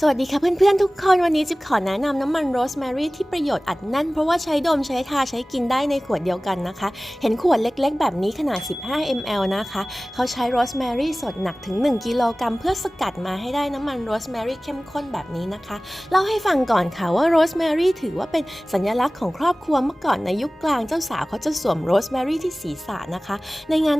สวัสดีค่ะเพื่อนๆทุกคนวันนี้จิ๊บขอแนะนำน้ำมันโรสแมรี่ที่ประโยชน์อัดแน่น เพราะว่าใช้ดมใช้ทาใช้กินได้ในขวดเดียวกันนะคะ เห็นขวดเล็กๆ แบบนี้ขนาด 15 ml นะคะ เขาใช้โรสแมรี่สดหนักถึง 1 กิโลกรัมเพื่อสกัดมาให้ได้น้ำมันโรสแมรี่เข้มข้นแบบนี้นะคะ เล่าให้ฟังก่อนค่ะว่าโรสแมรี่ถือว่าเป็นสัญลักษณ์ของครอบครัวเมื่อก่อนในยุคกลางเจ้าสาวเขาจะสวมโรสแมรี่ที่ศีรษะนะคะ ในงาน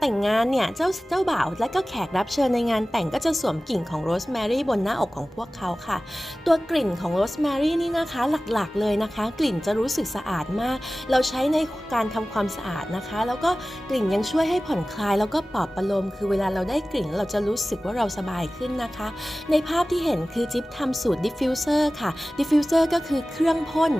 แต่งงานเนี่ยเจ้าเจ้าบ่าวและก็แขกรับเชิญในงานแต่งก็จะสวมกิ่งของโรสแมรี่บนหน้าอกของพวกเขาค่ะ ตัวกลิ่นของโรสแมรี่นี่นะคะหลักๆเลยนะคะ กลิ่นจะรู้สึกสะอาดมาก เราใช้ในการทำความสะอาดนะคะ แล้วก็กลิ่นยังช่วยให้ผ่อนคลาย แล้วก็ปลอบประโลมคือเวลาเราได้กลิ่นเราจะรู้สึกว่าเราสบายขึ้นนะคะ ในภาพที่เห็นคือจิ๊บทำสูตรดิฟฟิวเซอร์ค่ะดิฟฟิวเซอร์ก็คือเครื่องพ่น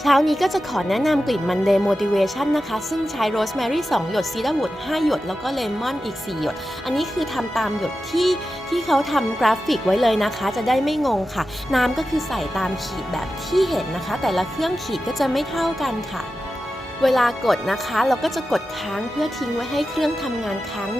เช้านี้ก็จะขอแนะนำกลิ่น Monday Motivation นะคะ ซึ่งใช้โรสแมรี่2หยดซีดาร์วูด5หยด แล้วก็เลมอนอีก 4 หยด อันนี้คือทำตามหยดที่ ที่เขาทำกราฟิกไว้เลยนะคะ จะได้ไม่งงค่ะ น้ำก็คือใส่ตามขีดแบบที่เห็นนะคะ แต่ละเครื่องขีดก็จะไม่เท่ากันค่ะเวลากดนะคะ เราก็จะกดค้างเพื่อทิ้งไว้ให้เครื่องทำงานค้าง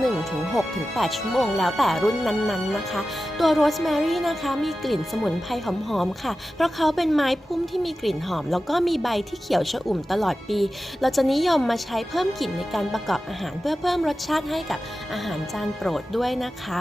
1-6-8ชั่วโมงแล้วแต่รุ่นนั้นๆนะคะ ตัวโรสแมรี่นะคะ มีกลิ่นสมุนไพรหอมๆค่ะ เพราะเขาเป็นไม้พุ่มที่มีกลิ่นหอม แล้วก็มีใบที่เขียวชอุ่มตลอดปี เราจะนิยมมาใช้เพิ่มกลิ่นในการประกอบอาหาร เพื่อเพิ่มรสชาติให้กับอาหารจานโปรดด้วยนะคะ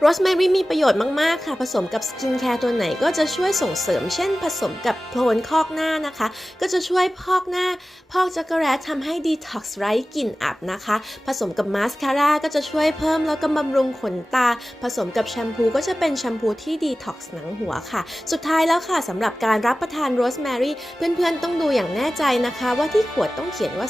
โรสแมรี่มีประโยชน์มาก ๆ ค่ะ ผสมกับสกินแคร์ตัวไหนก็จะช่วยส่งเสริม เช่น ผสมกับโคลนคอกหน้านะคะ ก็จะช่วยพอกหน้า พอกจักรแร้ทำให้ดีท็อกซ์ไร้กลิ่นอับนะคะ ผสมกับมาสคาร่าก็จะช่วยเพิ่มแล้วก็บำรุงขนตา ผสมกับแชมพูก็จะเป็นแชมพูที่ดีท็อกซ์หนังหัวค่ะ สุดท้ายแล้วค่ะสำหรับการรับประทานโรสแมรี่เพื่อนๆ ต้องดูอย่างแน่ใจนะคะ ว่าที่ขวดต้องเขียนว่า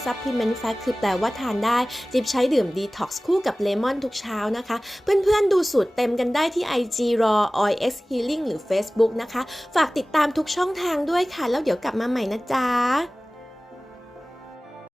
supplement fat คือแปลว่าทานได้จิบใช้ดื่มดีท็อกซ์คู่กับเลมอนทุกเช้านะคะ เพื่อนๆดูสูตรเต็มกันได้ที่ IG raw oil x healing หรือ Facebook นะคะ ฝากติดตามทุกช่องทางด้วยค่ะ แล้วเดี๋ยวกลับมาใหม่นะจ๊ะ